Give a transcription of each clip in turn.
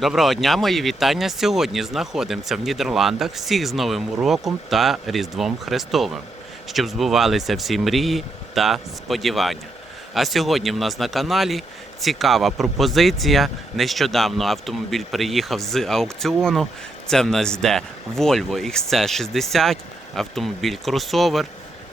Доброго дня, мої вітання. Сьогодні знаходимося в Нідерландах всіх з Новим роком та Різдвом Христовим, щоб збувалися всі мрії та сподівання. А сьогодні в нас на каналі цікава пропозиція. Нещодавно автомобіль приїхав з аукціону. Це в нас йде Volvo XC60, автомобіль кросовер,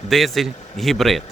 дизель, гібрид.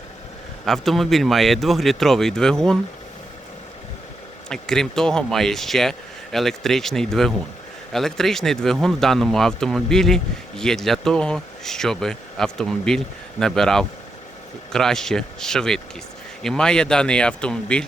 Автомобіль має 2-літровий двигун, Крім того, має ще електричний двигун. Електричний двигун в даному автомобілі є для того, щоб автомобіль набирав краще швидкість. І має даний автомобіль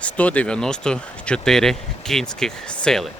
194 кінських сили.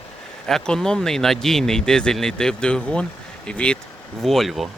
Економний надійний дизельний двигун від Volvo.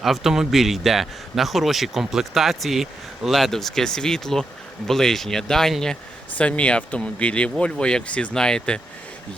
Автомобіль йде на хорошій комплектації, ледовське світло, ближнє дальнє. Самі автомобілі Volvo, як всі знаєте,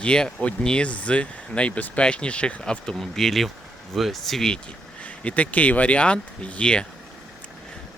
є одні з найбезпечніших автомобілів в світі. І такий варіант є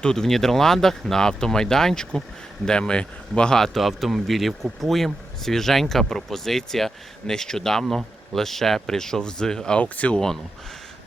тут в Нідерландах на автомайданчику, де ми багато автомобілів купуємо. Свіженька пропозиція нещодавно лише прийшов з аукціону.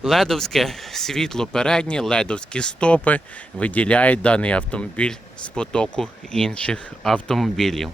Ледовське світло переднє, ледовські стопи виділяють даний автомобіль з потоку інших автомобілів.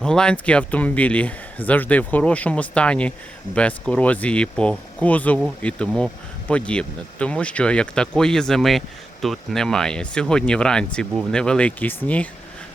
Голландські автомобілі завжди в хорошому стані, без корозії по кузову і тому подібне. Тому що як такої зими тут немає. Сьогодні вранці був невеликий сніг,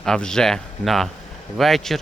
а вже на вечір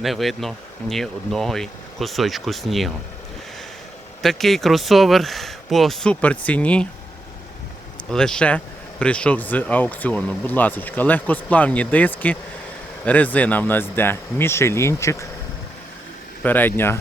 не видно ні одного кусочку снігу. Такий кросовер по супер ціні лише прийшов з аукціону. Будь ласка, легкосплавні диски. Резина в нас йде Мішелінчик. Передня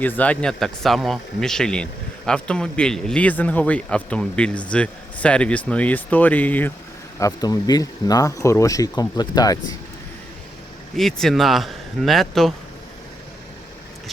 і задня так само Мішелін. Автомобіль лізинговий, автомобіль з сервісною історією, автомобіль на хорошій комплектації. І ціна нето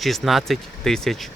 16 тисяч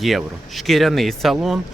євро. Шкіряний салон,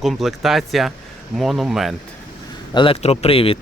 комплектація монумент. Електропривід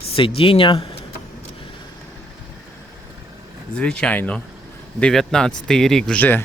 сидіння. Звичайно, 19 рік вже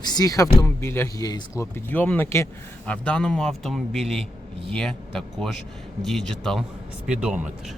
в всіх автомобілях є і склопідйомники, а в даному автомобілі є також діджитал спідометр.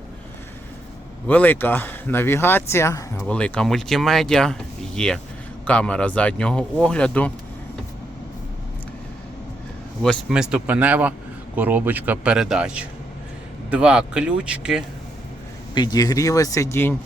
Велика навігація, велика мультимедіа, є камера заднього огляду. Восьмиступенева коробочка передач. Два ключки, підігріва сидінь,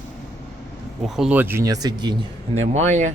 охолодження сидінь немає,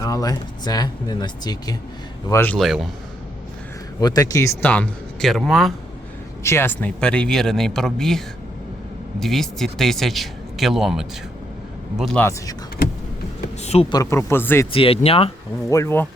але це не настільки важливо. Отакий стан керма, чесний перевірений пробіг 200 тисяч кілометрів. Будь ласка, супер пропозиція дня Volvo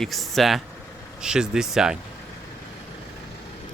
XC60.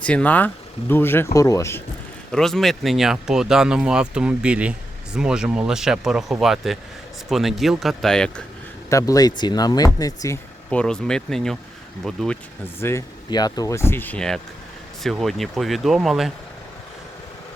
Ціна дуже хороша. Розмитнення по даному автомобілі зможемо лише порахувати з понеділка, так як таблиці на митниці по розмитненню будуть з 5 січня, як сьогодні повідомили.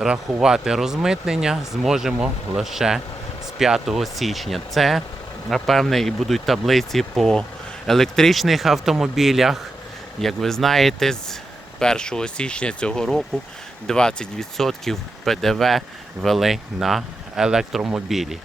Рахувати розмитнення зможемо лише з 5 січня. Це, напевне, і будуть таблиці по електричних автомобілях. Як ви знаєте, з 1 січня цього року 20% ПДВ ввели на електромобілі.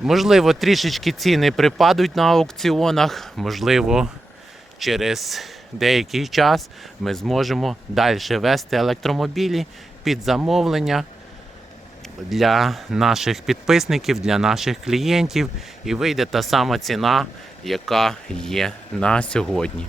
Можливо, трішечки ціни припадуть на аукціонах, можливо, через деякий час ми зможемо далі вести електромобілі під замовлення для наших підписників, для наших клієнтів, і вийде та сама ціна, яка є на сьогодні.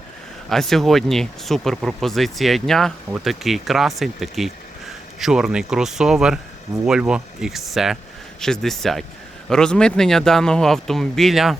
А сьогодні супер пропозиція дня. Отакий красень, такий чорний кросовер Volvo XC60. Розмитнення даного автомобіля,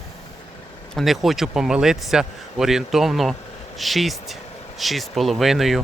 не хочу помилитися, орієнтовно 6-6,5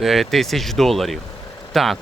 е, тисяч доларів. Так,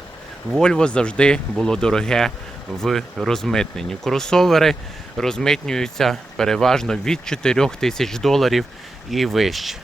Volvo завжди було дороге в розмитненні. Кросовери розмитнюються переважно від 4 тисяч доларів і вище.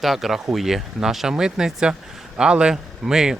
Так рахує наша митниця, але ми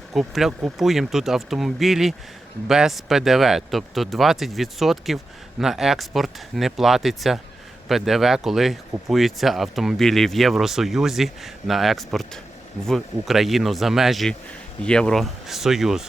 купуємо тут автомобілі без ПДВ. Тобто 20% на експорт не платиться ПДВ, коли купуються автомобілі в Євросоюзі на експорт в Україну за межі Євросоюзу.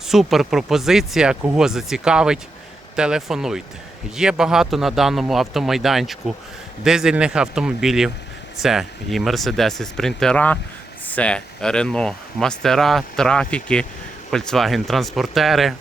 Супер пропозиція, кого зацікавить, телефонуйте. Є багато на даному автомайданчику дизельних автомобілів. Це і Мерседеси Спринтера, це Рено Мастера, трафіки, Volkswagen Транспортери,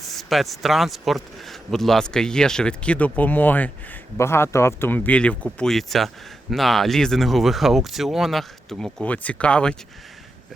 спецтранспорт. Будь ласка, є швидкі допомоги. Багато автомобілів купується на лізингових аукціонах, тому кого цікавить.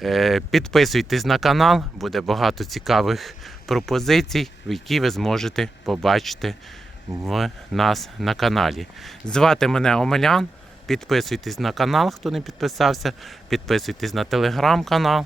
Е, Підписуйтесь на канал, буде багато цікавих пропозицій, які ви зможете побачити в нас на каналі. Звати мене Омелян. Підписуйтесь на канал, хто не підписався, підписуйтесь на телеграм-канал.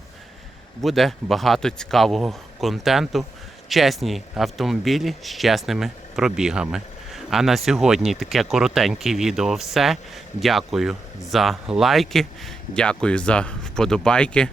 Буде багато цікавого контенту. Чесні автомобілі з чесними пробігами. А на сьогодні таке коротеньке відео все. Дякую за лайки, дякую за вподобайки.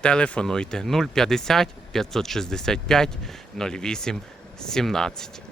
Телефонуйте 050 565 08 17.